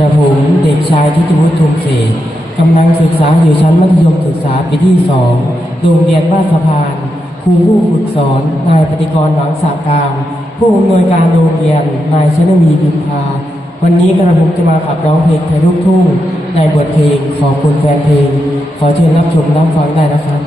ระผมเด็กชายทิติวุฒิทุมเศรษฐ์กำลังศึกษาอยู่ชั้นมัธยมศึกษาปีที่สองโรงเรียนบ้านสะพานครูผู้ฝึกสอนนายปฏิกรหวังสากามผู้อำนวยการโรงเรียนนายชนวีบิมพา วันนี้กระผมจะมาขับร้องเพลงไทยลูกทุ่งในบทเพลงขอบคุณแฟนเพลง ขอเชิญรับชมรับฟังได้นะครับ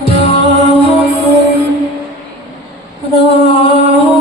ขอบคุณขอ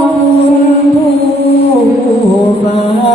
บคุณผู้ฟัง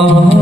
อ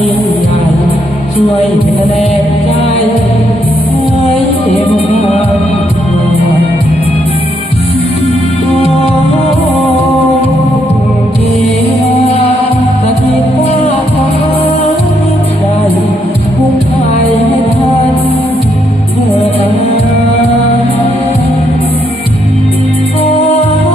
ยิ่งใหญ่ช่วยแรงใจให้ผมทำ